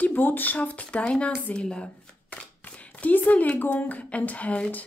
Die Botschaft deiner Seele. Diese Legung enthält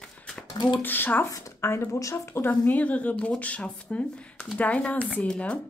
Botschaft, eine Botschaft oder mehrere Botschaften deiner Seele.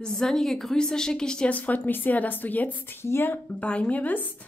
Sonnige Grüße schicke ich dir. Es freut mich sehr, dass du jetzt hier bei mir bist,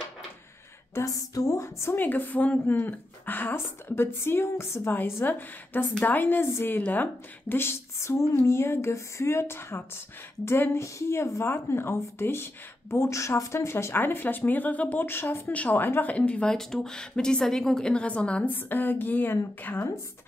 dass du zu mir gefunden hast, beziehungsweise, dass deine Seele dich zu mir geführt hat. Denn hier warten auf dich Botschaften, vielleicht eine, vielleicht mehrere Botschaften. Schau einfach, inwieweit du mit dieser Legung in Resonanz äh, gehen kannst.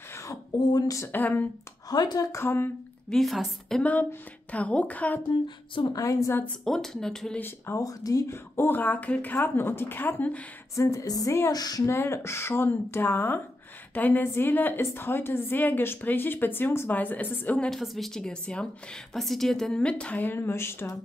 Und ähm, heute kommen wie fast immer Tarotkarten zum Einsatz und natürlich auch die Orakelkarten. Und die Karten sind sehr schnell schon da. Deine Seele ist heute sehr gesprächig, beziehungsweise es ist irgendetwas Wichtiges, ja, was sie dir denn mitteilen möchte.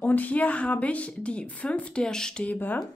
Und hier habe ich die fünf der Stäbe,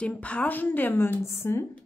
den Pagen der Münzen,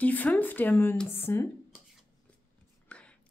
die fünf der Münzen,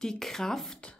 die Kraft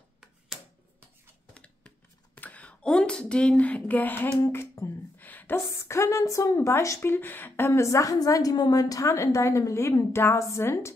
und den Gehängten. Das können zum Beispiel ähm, Sachen sein, die momentan in deinem Leben da sind,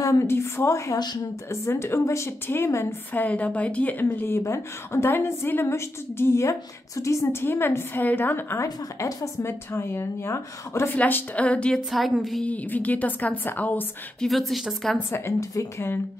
ähm, die vorherrschend sind, irgendwelche Themenfelder bei dir im Leben und deine Seele möchte dir zu diesen Themenfeldern einfach etwas mitteilen, ja, oder vielleicht äh, dir zeigen, wie, wie geht das Ganze aus, wie wird sich das Ganze entwickeln?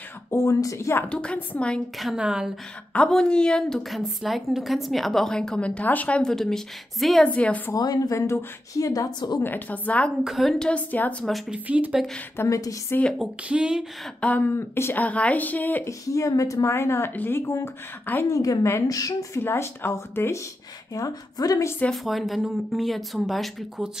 Und ja, du kannst meinen Kanal abonnieren, du kannst liken, du kannst mir aber auch einen Kommentar schreiben, würde mich sehr, sehr freuen, wenn du hier dazu irgendetwas sagen könntest, ja, zum Beispiel Feedback, damit ich sehe, okay, okay, ähm, ich erreiche hier mit meiner Legung einige Menschen, vielleicht auch dich, ja, würde mich sehr freuen, wenn du mir zum Beispiel kurz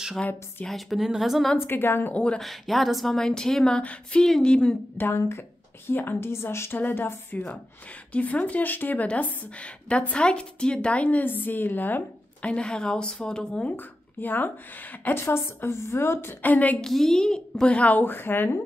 schreibst, ja, ich bin in Resonanz gegangen oder ja, das war mein Thema. Vielen lieben Dank hier an dieser Stelle dafür. Die fünf der Stäbe, das, da zeigt dir deine Seele eine Herausforderung, ja, etwas wird Energie brauchen,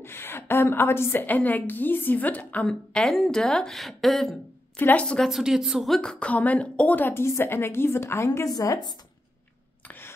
ähm, aber diese Energie, sie wird am Ende äh, vielleicht sogar zu dir zurückkommen oder diese Energie wird eingesetzt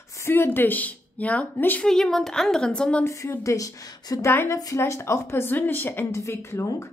für dich. Ja, nicht für jemand anderen, sondern für dich, für deine vielleicht auch persönliche Entwicklung,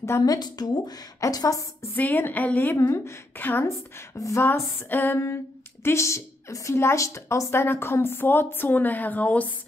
damit du etwas sehen, erleben kannst, was ähm, dich vielleicht aus deiner Komfortzone heraus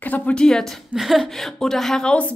katapultiert oder heraus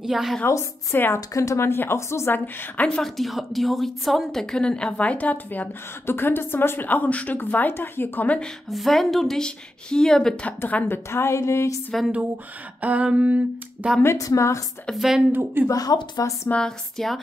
ja, herauszerrt, könnte man hier auch so sagen. Einfach die, die Horizonte können erweitert werden. Du könntest zum Beispiel auch ein Stück weiter hier kommen, wenn du dich hier bete dran beteiligst, wenn du ähm, da mitmachst, wenn du überhaupt was machst, ja.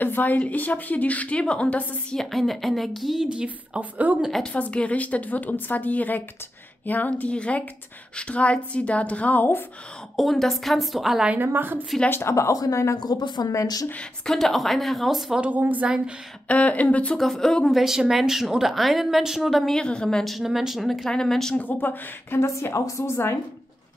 Weil ich habe hier die Stäbe und das ist hier eine Energie, die auf irgendetwas gerichtet wird und zwar direkt. Ja, direkt strahlt sie da drauf und das kannst du alleine machen, vielleicht aber auch in einer Gruppe von Menschen. Es könnte auch eine Herausforderung sein äh, in Bezug auf irgendwelche Menschen oder einen Menschen oder mehrere Menschen. Eine, Menschen, eine kleine Menschengruppe kann das hier auch so sein.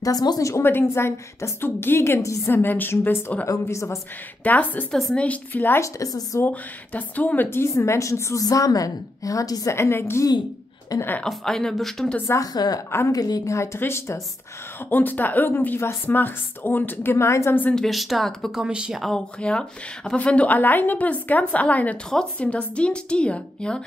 Das muss nicht unbedingt sein, dass du gegen diese Menschen bist oder irgendwie sowas. Das ist das nicht. Vielleicht ist es so, dass du mit diesen Menschen zusammen, ja, diese Energie in, auf eine bestimmte Sache, Angelegenheit richtest und da irgendwie was machst und gemeinsam sind wir stark, bekomme ich hier auch, ja. Aber wenn du alleine bist, ganz alleine, trotzdem, das dient dir, ja.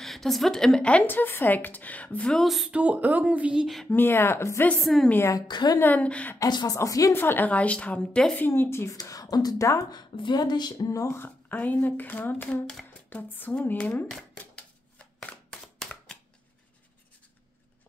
Das wird im Endeffekt, wirst du irgendwie mehr wissen, mehr können, etwas auf jeden Fall erreicht haben, definitiv. Und da werde ich noch eine Karte dazu nehmen.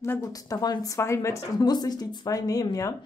Na gut, da wollen zwei mit, dann muss ich die zwei nehmen, ja.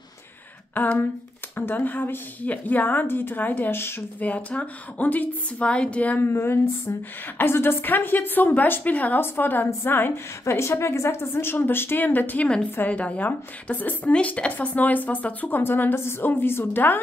Ähm, und dann habe ich hier, ja, die drei der Schwerter und die zwei der Münzen. Also das kann hier zum Beispiel herausfordernd sein, weil ich habe ja gesagt, das sind schon bestehende Themenfelder, ja. Das ist nicht etwas Neues, was dazukommt, sondern das ist irgendwie so da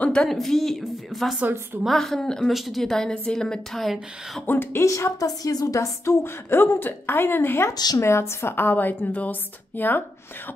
und dann wie, was sollst du machen, möchte dir deine Seele mitteilen. Und ich habe das hier so, dass du irgendeinen Herzschmerz verarbeiten wirst, ja.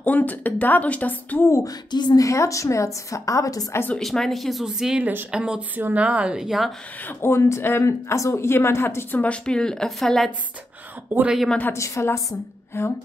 Und dadurch, dass du diesen Herzschmerz verarbeitest, also ich meine hier so seelisch, emotional, ja, und ähm, also jemand hat dich zum Beispiel äh, verletzt oder jemand hat dich verlassen, ja,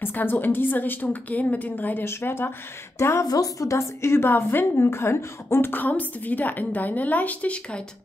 es kann so in diese Richtung gehen mit den drei der Schwerter. Da wirst du das überwinden können und kommst wieder in deine Leichtigkeit.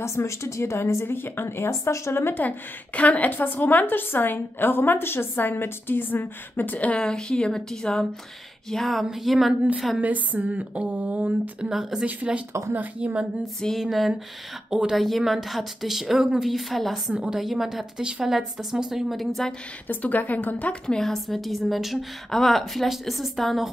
Das möchte dir deine Seele hier an erster Stelle mitteilen. Kann etwas romantisch sein, äh, romantisches sein mit diesem, mit äh, hier, mit dieser, ja, jemanden vermissen und nach, sich vielleicht auch nach jemanden sehnen oder jemand hat dich irgendwie verlassen oder jemand hat dich verletzt. Das muss nicht unbedingt sein, dass du gar keinen Kontakt mehr hast mit diesen Menschen, aber vielleicht ist es da noch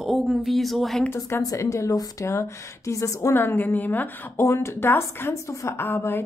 irgendwie so, hängt das Ganze in der Luft, ja, dieses Unangenehme und das kannst du verarbeiten,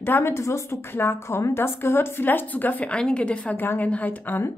damit wirst du klarkommen, das gehört vielleicht sogar für einige der Vergangenheit an.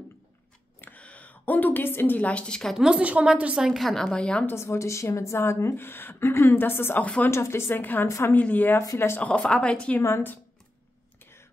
Und du gehst in die Leichtigkeit. Muss nicht romantisch sein, kann aber, ja, das wollte ich hiermit sagen, dass es auch freundschaftlich sein kann, familiär, vielleicht auch auf Arbeit jemand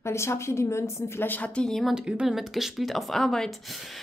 weil ich habe hier die Münzen, vielleicht hat dir jemand übel mitgespielt auf Arbeit.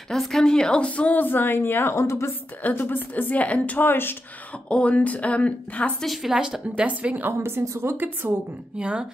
Das kann hier auch so sein, ja, und du bist, äh, du bist sehr enttäuscht. Und ähm, hast dich vielleicht deswegen auch ein bisschen zurückgezogen, ja,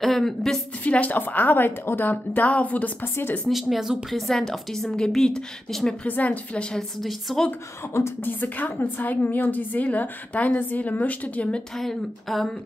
ähm, bist vielleicht auf Arbeit oder da, wo das passiert ist, nicht mehr so präsent auf diesem Gebiet, nicht mehr präsent, vielleicht hältst du dich zurück. Und diese Karten zeigen mir und die Seele, deine Seele möchte dir mitteilen, ähm,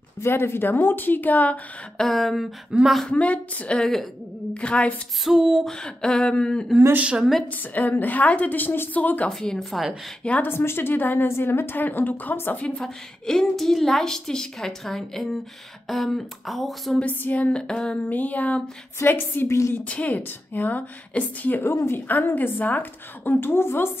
werde wieder mutiger, ähm, mach mit, äh, greif zu, ähm, mische mit, ähm, halte dich nicht zurück auf jeden Fall. Ja, das möchte dir deine Seele mitteilen und du kommst auf jeden Fall in die Leichtigkeit rein, in ähm, auch so ein bisschen äh, mehr Flexibilität, ja, ist hier irgendwie angesagt und du wirst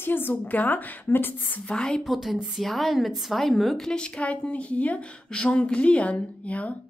hier sogar mit zwei Potenzialen, mit zwei Möglichkeiten hier jonglieren, ja.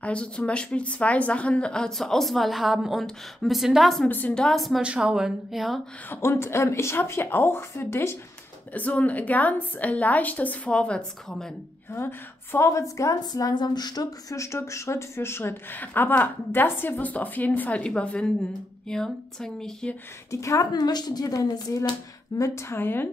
Also zum Beispiel zwei Sachen äh, zur Auswahl haben und ein bisschen das, ein bisschen das mal schauen, ja. Und ähm, ich habe hier auch für dich so ein ganz äh, leichtes Vorwärtskommen. Ja? Vorwärts ganz langsam, Stück für Stück, Schritt für Schritt. Aber das hier wirst du auf jeden Fall überwinden. Ja, zeigen mir hier. Die Karten möchte dir deine Seele mitteilen.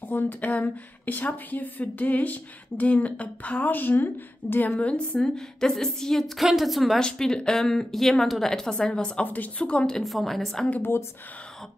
Und ähm, ich habe hier für dich den äh, Pagen der Münzen. Das ist hier, könnte zum Beispiel ähm, jemand oder etwas sein, was auf dich zukommt in Form eines Angebots.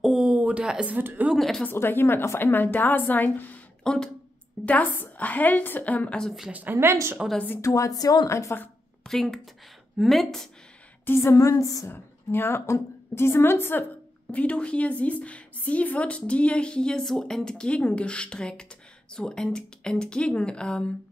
Oder es wird irgendetwas oder jemand auf einmal da sein. Und das hält, ähm, also vielleicht ein Mensch oder Situation einfach bringt mit diese Münze. Ja, und diese Münze wie du hier siehst, sie wird dir hier so entgegengestreckt, so ent, entgegen, ähm,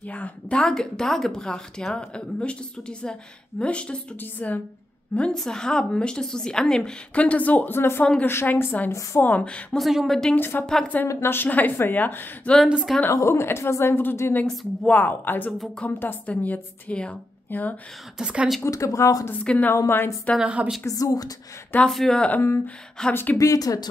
ja, dar, dargebracht, ja. Äh, möchtest du diese, möchtest du diese Münze haben, möchtest du sie annehmen? Könnte so, so eine Form Geschenk sein, Form. Muss nicht unbedingt verpackt sein mit einer Schleife, ja. Sondern das kann auch irgendetwas sein, wo du dir denkst, wow, also wo kommt das denn jetzt her? Ja, das kann ich gut gebrauchen, das ist genau meins. Danach habe ich gesucht, dafür ähm, habe ich gebetet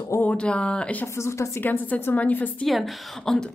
oder ich habe versucht, das die ganze Zeit zu manifestieren. Und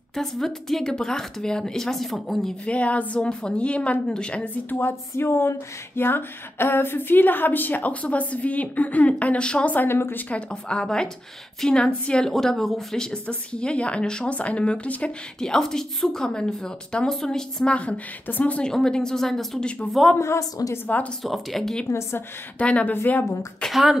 das wird dir gebracht werden. Ich weiß nicht, vom Universum, von jemandem, durch eine Situation. Ja, äh, für viele habe ich hier auch sowas wie eine Chance, eine Möglichkeit auf Arbeit. Finanziell oder beruflich ist das hier ja eine Chance, eine Möglichkeit, die auf dich zukommen wird. Da musst du nichts machen. Das muss nicht unbedingt so sein, dass du dich beworben hast und jetzt wartest du auf die Ergebnisse deiner Bewerbung. Kann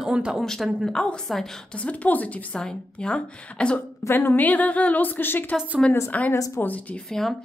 unter Umständen auch sein. Das wird positiv sein. Ja, also wenn du mehrere losgeschickt hast, zumindest zumindest eines positiv, ja.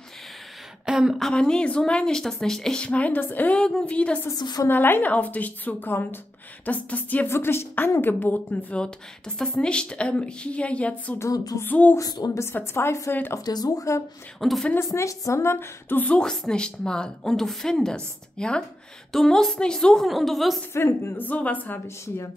Ähm, aber nee, so meine ich das nicht. Ich meine das irgendwie, dass das so von alleine auf dich zukommt. Dass das dir wirklich angeboten wird. Dass das nicht ähm, hier jetzt so, du, du suchst und bist verzweifelt auf der Suche und du findest nichts, sondern du suchst nicht mal und du findest, ja. Du musst nicht suchen und du wirst finden. Sowas habe ich hier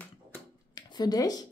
für dich.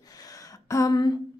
Ähm,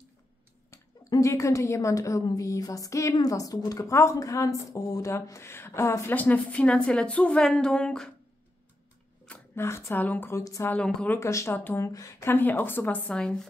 dir könnte jemand irgendwie was geben, was du gut gebrauchen kannst oder äh, vielleicht eine finanzielle Zuwendung, Nachzahlung, Rückzahlung, Rückerstattung, kann hier auch sowas sein.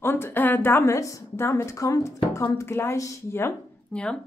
Und äh, damit, damit kommt, kommt gleich hier, ja,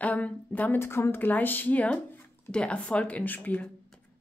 ähm, damit kommt gleich hier der Erfolg ins Spiel.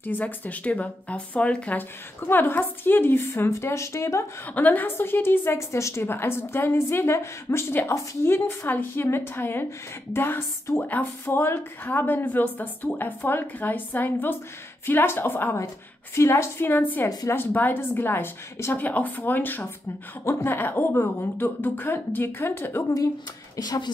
Die sechs der Stäbe. Erfolgreich. Guck mal, du hast hier die fünf der Stäbe und dann hast du hier die sechs der Stäbe. Also deine Seele möchte dir auf jeden Fall hier mitteilen, dass du Erfolg haben wirst, dass du erfolgreich sein wirst. Vielleicht auf Arbeit, vielleicht finanziell, vielleicht beides gleich. Ich habe hier auch Freundschaften und eine Eroberung. Du, du könnt, dir könnte irgendwie, ich habe hier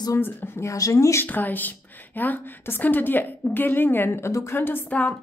so einen ja, Geniestreich. Ja, das könnte dir gelingen. Du könntest da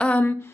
ähm,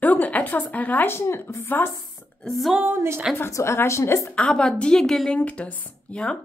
irgendetwas erreichen, was so nicht einfach zu erreichen ist, aber dir gelingt es, ja?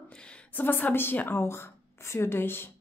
Sowas habe ich hier auch für dich.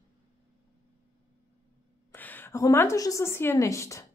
Romantisch ist es hier nicht.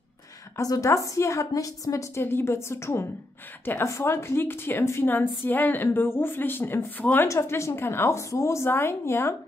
Also das hier hat nichts mit der Liebe zu tun. Der Erfolg liegt hier im finanziellen, im beruflichen, im freundschaftlichen, kann auch so sein, ja.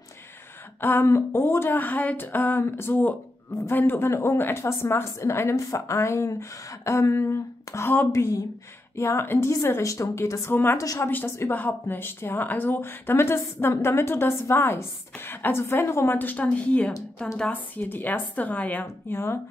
Ähm, oder halt ähm, so wenn du, wenn du irgendetwas machst in einem Verein, ähm, Hobby, ja, in diese Richtung geht es. Romantisch habe ich das überhaupt nicht, ja. Also, damit es, damit du das weißt. Also, wenn romantisch, dann hier, dann das hier, die erste Reihe, ja.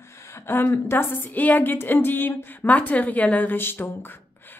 Ähm, dass es eher geht in die materielle Richtung.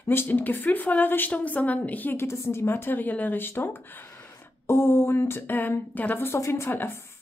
Nicht in gefühlvolle Richtung, sondern hier geht es in die materielle Richtung. Und ähm, ja, da wirst du auf jeden Fall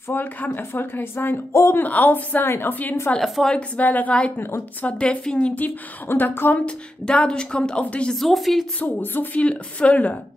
Erfolg haben, erfolgreich sein, oben auf sein, auf jeden Fall Erfolgswelle reiten und zwar definitiv. Und da kommt, dadurch kommt auf dich so viel zu, so viel Fülle.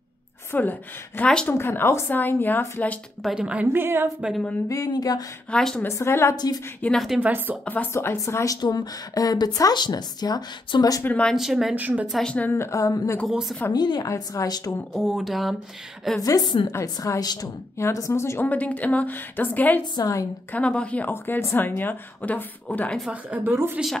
Fülle. Reichtum kann auch sein, ja, vielleicht bei dem einen mehr, bei dem anderen weniger. Reichtum ist relativ, je nachdem, was du, was du als Reichtum äh, bezeichnest, ja. Zum Beispiel manche Menschen bezeichnen ähm, eine große Familie als Reichtum oder äh, Wissen als Reichtum, ja. Das muss nicht unbedingt immer das Geld sein, kann aber hier auch Geld sein, ja. Oder, oder einfach äh, beruflicher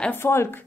Erfolg.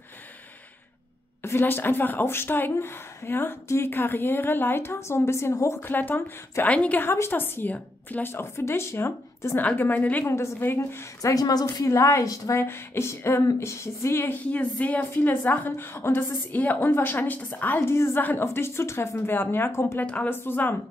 Vielleicht einfach aufsteigen, ja, die Karriereleiter so ein bisschen hochklettern. Für einige habe ich das hier, vielleicht auch für dich, ja. Das ist eine allgemeine Legung, deswegen sage ich immer so vielleicht, weil ich, ähm, ich sehe hier sehr viele Sachen und es ist eher unwahrscheinlich, dass all diese Sachen auf dich zutreffen werden, ja, komplett alles zusammen.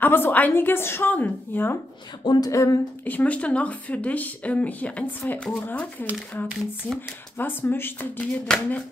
Aber so einiges schon, ja. Und ähm, ich möchte noch für dich ähm, hier ein, zwei Orakelkarten ziehen. Was möchte dir deine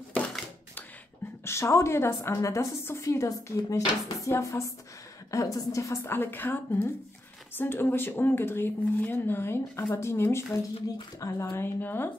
schau dir das an. Das ist zu viel, das geht nicht. Das ist ja fast, äh, das sind ja fast alle Karten. Sind irgendwelche umgedrehten hier? Nein, aber die nehme ich, weil die liegt alleine.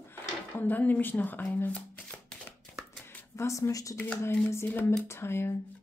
Und dann nehme ich noch eine. Was möchte dir deine Seele mitteilen?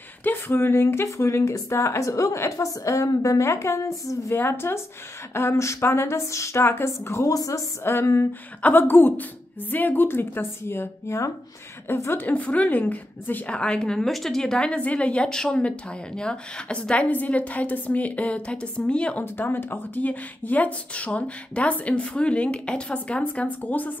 Der Frühling, der Frühling ist da. Also irgendetwas ähm, Bemerkenswertes, ähm, Spannendes, Starkes, Großes, ähm, aber gut. Sehr gut liegt das hier, ja. Wird im Frühling sich ereignen. Möchte dir deine Seele jetzt schon mitteilen, ja. Also deine Seele teilt es mir, äh, teilt es mir und damit auch dir jetzt schon, dass im Frühling etwas ganz, ganz Großes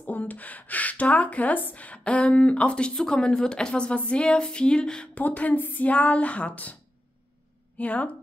und Starkes ähm, auf dich zukommen wird. Etwas, was sehr viel Potenzial hat, ja.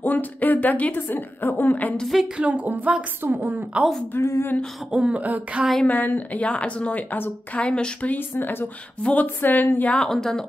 Und äh, da geht es in, äh, um Entwicklung, um Wachstum, um Aufblühen, um äh, Keimen, ja, also neu, also Keime sprießen, also Wurzeln, ja, und dann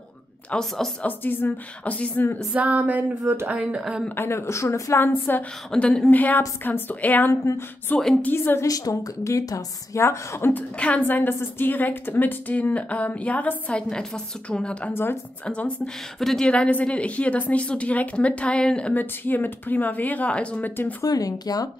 aus, aus, aus, diesem, aus diesem Samen wird ein, ähm, eine schöne Pflanze und dann im Herbst kannst du ernten. So in diese Richtung geht das, ja. Und kann sein, dass es direkt mit den ähm, Jahreszeiten etwas zu tun hat. Ansonsten, ansonsten würde dir deine Seele hier das nicht so direkt mitteilen mit hier mit Primavera, also mit dem Frühling, ja.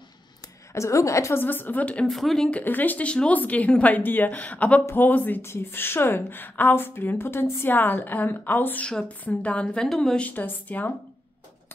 Also irgendetwas wird im Frühling richtig losgehen bei dir, aber positiv, schön, aufblühen, Potenzial ähm, ausschöpfen dann, wenn du möchtest, ja.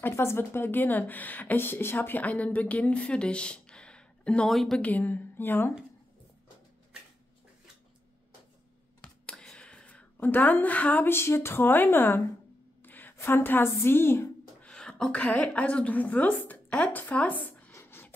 Etwas wird beginnen. Ich, ich habe hier einen Beginn für dich. Neubeginn, ja. Und dann habe ich hier Träume, Fantasie. Okay, also du wirst etwas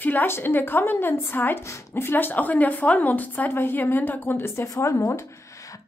vielleicht in der kommenden Zeit, vielleicht auch in der Vollmondzeit, weil hier im Hintergrund ist der Vollmond,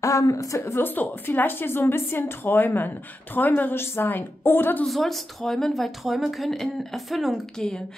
ähm, wirst du vielleicht hier so ein bisschen träumen, träumerisch sein. Oder du sollst träumen, weil Träume können in Erfüllung gehen.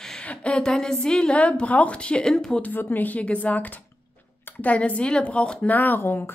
Äh, deine Seele braucht hier Input, wird mir hier gesagt. Deine Seele braucht Nahrung.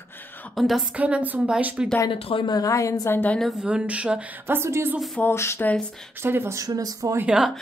Und das können zum Beispiel deine Träumereien sein, deine Wünsche, was du dir so vorstellst. Stell dir was Schönes vor, ja.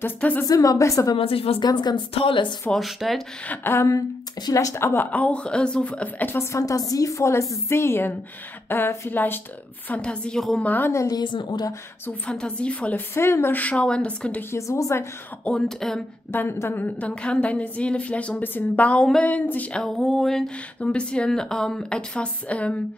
Das, das ist immer besser, wenn man sich was ganz, ganz Tolles vorstellt. Ähm, vielleicht aber auch äh, so etwas Fantasievolles sehen. Äh, vielleicht Fantasieromane lesen oder so fantasievolle Filme schauen. Das könnte hier so sein. Und ähm, dann, dann, dann kann deine Seele vielleicht so ein bisschen baumeln, sich erholen, so ein bisschen ähm, etwas, ähm,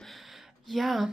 ja,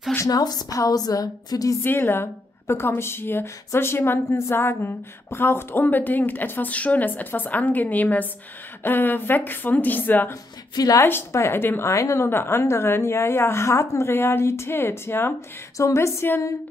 Verschnaufspause für die Seele bekomme ich hier. Soll ich jemanden sagen, braucht unbedingt etwas Schönes, etwas Angenehmes, äh, weg von dieser, vielleicht bei dem einen oder anderen, ja, ja, harten Realität, ja. So ein bisschen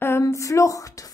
ähm, Flucht,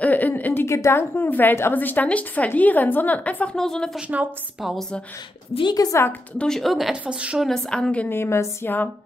äh, in, in die Gedankenwelt, aber sich da nicht verlieren, sondern einfach nur so eine Verschnaufspause. Wie gesagt, durch irgendetwas Schönes, Angenehmes, ja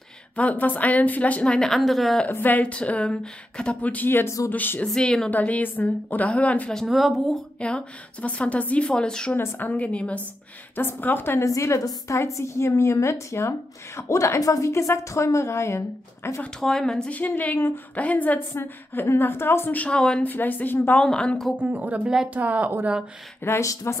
was einen vielleicht in eine andere Welt ähm, katapultiert, so durch Sehen oder Lesen oder Hören, vielleicht ein Hörbuch, ja, so was Fantasievolles, Schönes, Angenehmes. Das braucht deine Seele, das teilt sie hier mir mit, ja. Oder einfach, wie gesagt, Träumereien. Einfach träumen, sich hinlegen oder hinsetzen, nach draußen schauen, vielleicht sich einen Baum angucken oder Blätter oder vielleicht was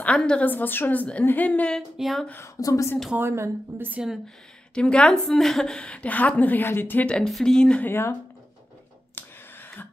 anderes, was Schönes, ein Himmel, ja, und so ein bisschen träumen, ein bisschen dem Ganzen, der harten Realität entfliehen, ja.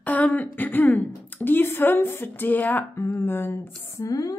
Ähm, die fünf der Münzen,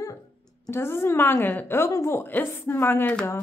das ist ein Mangel. Irgendwo ist ein Mangel da.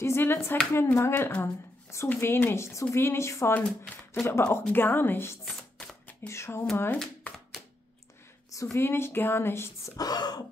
Die Seele zeigt mir einen Mangel an. Zu wenig, zu wenig von. Vielleicht aber auch gar nichts. Ich schau mal. Zu wenig, gar nichts.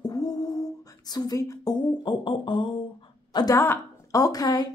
Oh, zu wenig. Oh, oh, oh, oh. Da, okay.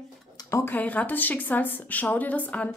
Okay, Rat des Schicksals, schau dir das an.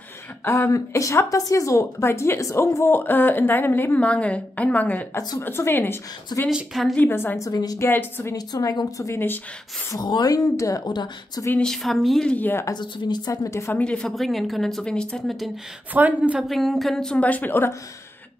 Ähm, ich habe das hier so, bei dir ist irgendwo äh, in deinem Leben Mangel, ein Mangel, äh, zu, zu wenig. Zu wenig kann Liebe sein, zu wenig Geld, zu wenig Zuneigung, zu wenig Freunde oder zu wenig Familie, also zu wenig Zeit mit der Familie verbringen können, zu wenig Zeit mit den Freunden verbringen können zum Beispiel oder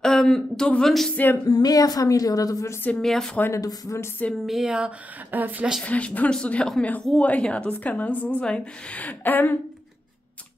ähm, du wünschst dir mehr Familie oder du wünschst dir mehr Freunde, du wünschst dir mehr, äh, vielleicht, vielleicht wünschst du dir auch mehr Ruhe, ja, das kann auch so sein. Ähm,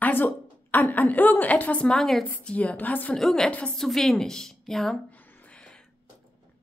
also an, an irgendetwas mangelt's dir, du hast von irgendetwas zu wenig, ja.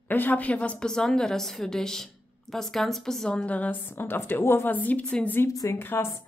Ich habe hier was Besonderes für dich, was ganz Besonderes und auf der Uhr war 17, 17, krass.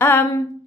Ähm,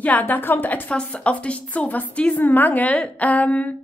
ja, da kommt etwas auf dich zu, was diesen Mangel ähm,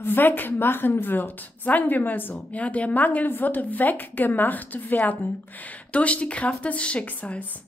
wegmachen wird. Sagen wir mal so. Ja, der Mangel wird weggemacht werden durch die Kraft des Schicksals.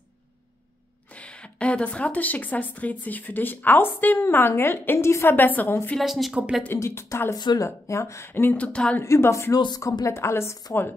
Äh, das Rad des Schicksals dreht sich für dich aus dem Mangel in die Verbesserung, vielleicht nicht komplett in die totale Fülle, ja, in den totalen Überfluss, komplett alles voll.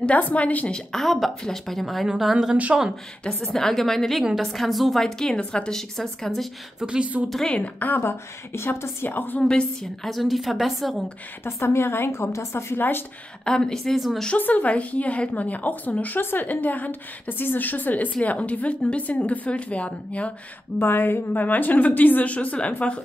Das meine ich nicht, aber vielleicht bei dem einen oder anderen schon. Das ist eine allgemeine Legung, das kann so weit gehen, das Rad des Schicksals kann sich wirklich so drehen, aber ich habe das hier auch so ein bisschen, also in die Verbesserung, dass da mehr reinkommt, dass da vielleicht, ähm, ich sehe so eine Schüssel, weil hier hält man ja auch so eine Schüssel in der Hand, dass diese Schüssel ist leer und die wird ein bisschen gefüllt werden werden, ja. Bei, bei manchen wird diese Schüssel einfach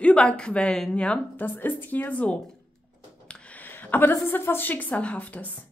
überquellen, ja. Das ist hier so. Aber das ist etwas Schicksalhaftes.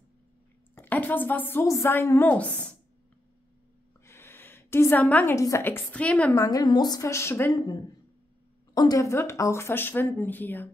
Etwas, was so sein muss. Dieser Mangel, dieser extreme Mangel muss verschwinden. Und der wird auch verschwinden hier.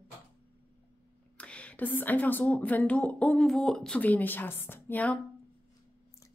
Das ist einfach so, wenn du irgendwo zu wenig hast, ja.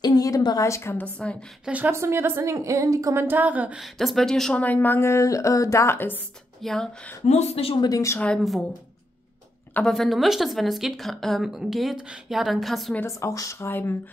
In jedem Bereich kann das sein. Vielleicht schreibst du mir das in, den, in die Kommentare, dass bei dir schon ein Mangel äh, da ist. Ja, musst nicht unbedingt schreiben, wo. Aber wenn du möchtest, wenn es geht, ähm, geht, ja, dann kannst du mir das auch schreiben.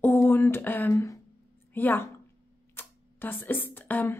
Und ähm, ja, das ist ähm,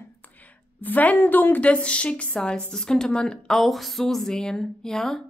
Wendung des Schicksals. Das könnte man auch so sehen, ja.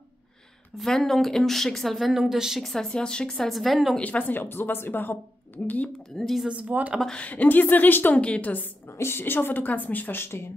Wendung im Schicksal, Wendung des Schicksals, ja, Schicksalswendung. Ich weiß nicht, ob sowas überhaupt gibt, dieses Wort, aber in diese Richtung geht es. Ich, ich hoffe, du kannst mich verstehen.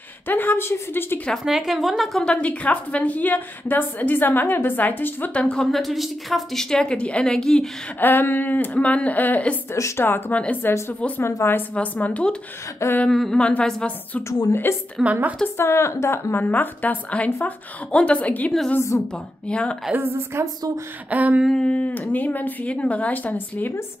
Dann habe ich hier für dich die Kraft. Naja, kein Wunder, kommt dann die Kraft, wenn hier das, dieser Mangel beseitigt wird, dann kommt natürlich die Kraft, die Stärke, die Energie. Ähm, man äh, ist stark, man ist selbstbewusst, man weiß, was man tut, ähm, man weiß, was zu tun ist, man macht es da, da, man macht das einfach und das Ergebnis ist super. Ja, also das kannst du ähm, nehmen für jeden Bereich deines Lebens.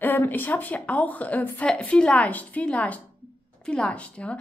Ähm, ich habe hier auch äh, vielleicht, vielleicht Vielleicht, ja.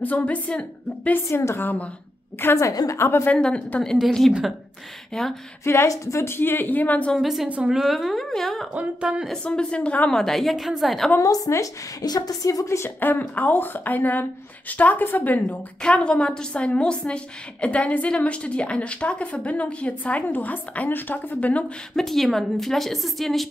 So ein bisschen, bisschen Drama. Kann sein, aber wenn, dann, dann in der Liebe. Ja, vielleicht wird hier jemand so ein bisschen zum Löwen, ja, und dann ist so ein bisschen Drama da. Ja, kann sein, aber muss nicht. Ich habe das hier wirklich ähm, auch eine starke Verbindung. Kann romantisch sein, muss nicht. Deine Seele möchte dir eine starke Verbindung hier zeigen. Du hast eine starke Verbindung mit jemandem. Vielleicht ist es dir nicht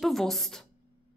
bewusst.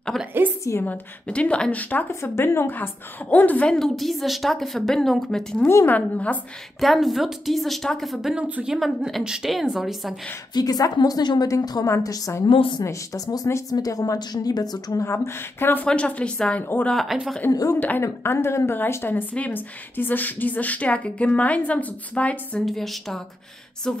Aber da ist jemand, mit dem du eine starke Verbindung hast. Und wenn du diese starke Verbindung mit niemandem hast, dann wird diese starke Verbindung zu jemandem entstehen, soll ich sagen. Wie gesagt, muss nicht unbedingt romantisch sein. Muss nicht. Das muss nichts mit der romantischen Liebe zu tun haben. Kann auch freundschaftlich sein oder einfach in irgendeinem anderen Bereich deines Lebens. Diese, diese Stärke. Gemeinsam zu zweit sind wir stark. So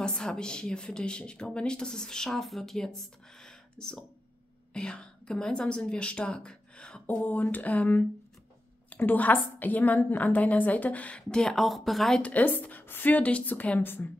was habe ich hier für dich. Ich glaube nicht, dass es scharf wird jetzt. So. Ja. Gemeinsam sind wir stark. Und ähm, du hast jemanden an deiner Seite, der auch bereit ist, für dich zu kämpfen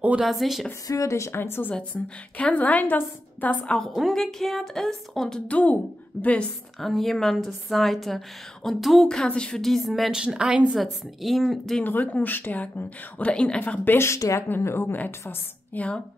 oder sich für dich einzusetzen. Kann sein, dass das auch umgekehrt ist und du bist an jemandes Seite und du kannst dich für diesen Menschen einsetzen, ihm den Rücken stärken oder ihn einfach bestärken in irgendetwas, ja.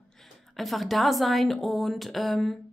Einfach da sein und ähm,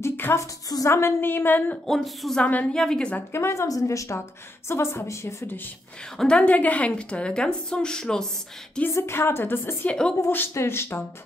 die Kraft zusammennehmen und zusammen, ja, wie gesagt, gemeinsam sind wir stark. Sowas habe ich hier für dich. Und dann der Gehängte, ganz zum Schluss. Diese Karte, das ist hier irgendwo Stillstand.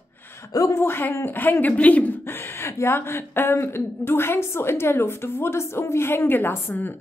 Irgendwo hängen häng geblieben. Ja, ähm, du hängst so in der Luft. Du wurdest irgendwie hängen gelassen.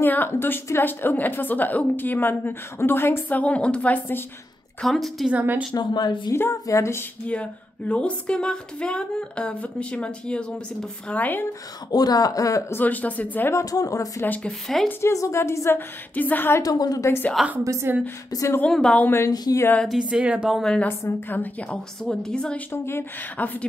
Ja, durch vielleicht irgendetwas oder irgendjemanden. Und du hängst da rum und du weißt nicht, kommt dieser Mensch nochmal wieder? Werde ich hier losgemacht werden? Äh, wird mich jemand hier so ein bisschen befreien? Oder äh, soll ich das jetzt selber tun? Oder vielleicht gefällt dir sogar diese, diese Haltung und du denkst dir, ach, ein bisschen, bisschen rumbaumeln hier, die Seele baumeln lassen, kann hier auch so in diese Richtung gehen. Aber für die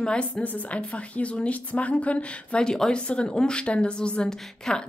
meisten ist es einfach hier so nichts machen können, weil die äußeren Umstände so sind.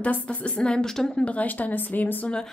Das, das ist in einem bestimmten Bereich deines Lebens so eine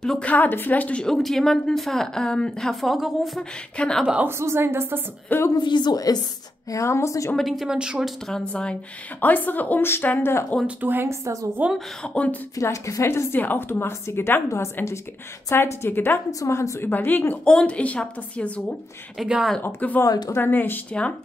Blockade, vielleicht durch irgendjemanden ver, ähm, hervorgerufen, kann aber auch so sein, dass das irgendwie so ist. Ja, muss nicht unbedingt jemand schuld dran sein. Äußere Umstände und du hängst da so rum und vielleicht gefällt es dir auch, du machst dir Gedanken, du hast endlich Zeit, dir Gedanken zu machen, zu überlegen und ich habe das hier so, egal ob gewollt oder nicht, ja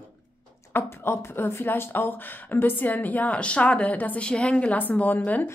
ob, ob äh, vielleicht auch ein bisschen, ja, schade, dass ich hier hängen gelassen worden bin.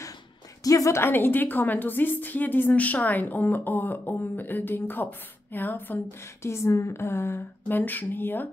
Dir wird eine Idee kommen. Du siehst hier diesen Schein um, um, um äh, den Kopf ja, von diesem äh, Menschen hier.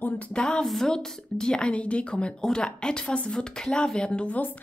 Und da wird dir eine Idee kommen oder etwas wird klar werden. Du wirst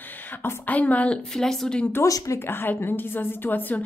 auf einmal vielleicht so den Durchblick erhalten in dieser Situation.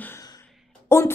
Und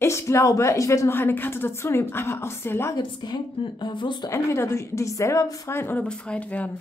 ich glaube, ich werde noch eine Karte dazu nehmen, aber aus der Lage des Gehängten äh, wirst du entweder durch dich selber befreien oder befreit werden.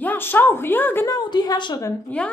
Ja, schau, ja, genau, die Herrscherin, ja.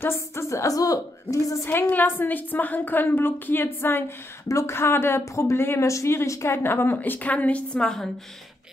Das, das, also dieses Hängenlassen, nichts machen können, blockiert sein, Blockade, Probleme, Schwierigkeiten, aber ich kann nichts machen.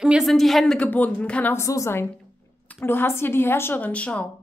Mir sind die Hände gebunden, kann auch so sein. Du hast hier die Herrscherin, schau.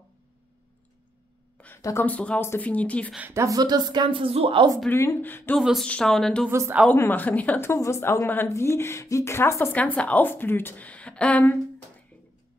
Da kommst du raus, definitiv. Da wird das Ganze so aufblühen. Du wirst staunen, du wirst Augen machen, ja, du wirst Augen machen, wie, wie krass das Ganze aufblüht. Ähm,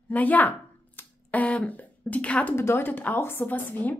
naja, ähm, die Karte bedeutet auch sowas wie,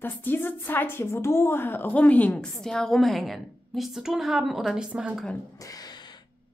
dass diese Zeit hier, wo du rumhingst, ja, rumhängen, nichts zu tun haben oder nichts machen können,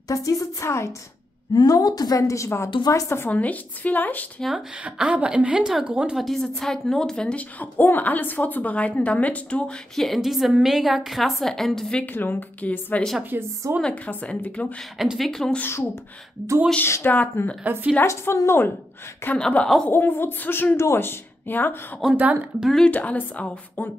dass diese Zeit notwendig war. Du weißt davon nichts vielleicht, ja, aber im Hintergrund war diese Zeit notwendig, um alles vorzubereiten, damit du hier in diese mega krasse Entwicklung gehst, weil ich habe hier so eine krasse Entwicklung, Entwicklungsschub, durchstarten, äh, vielleicht von null, kann aber auch irgendwo zwischendurch, ja, und dann blüht alles auf. Und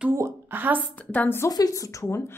du hast dann so viel zu tun,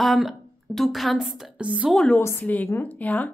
ähm, du kannst so loslegen, ja.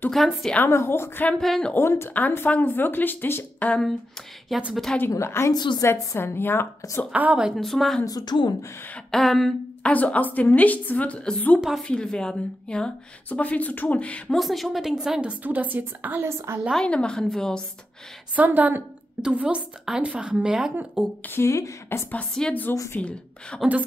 Du kannst die Arme hochkrempeln und anfangen, wirklich dich ähm, ja zu beteiligen oder einzusetzen, ja, zu arbeiten, zu machen, zu tun. Ähm, also aus dem Nichts wird super viel werden, ja, super viel zu tun. Muss nicht unbedingt sein, dass du das jetzt alles alleine machen wirst, sondern du wirst einfach merken, okay, es passiert so viel und es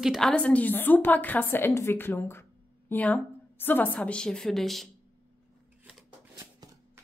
geht alles in die super krasse Entwicklung. Ja, sowas habe ich hier für dich.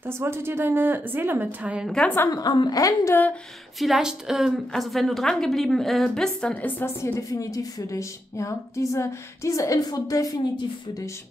Das wollte dir deine Seele mitteilen. Ganz am, am Ende, vielleicht, ähm, also wenn du dran geblieben äh, bist, dann ist das hier definitiv für dich. Ja, diese, diese Info definitiv für dich.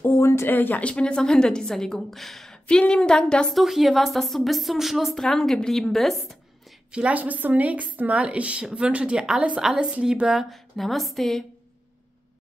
Und äh, ja, ich bin jetzt am Ende dieser Legung. Vielen lieben Dank, dass du hier warst, dass du bis zum Schluss dran geblieben bist. Vielleicht bis zum nächsten Mal. Ich wünsche dir alles, alles Liebe. Namaste.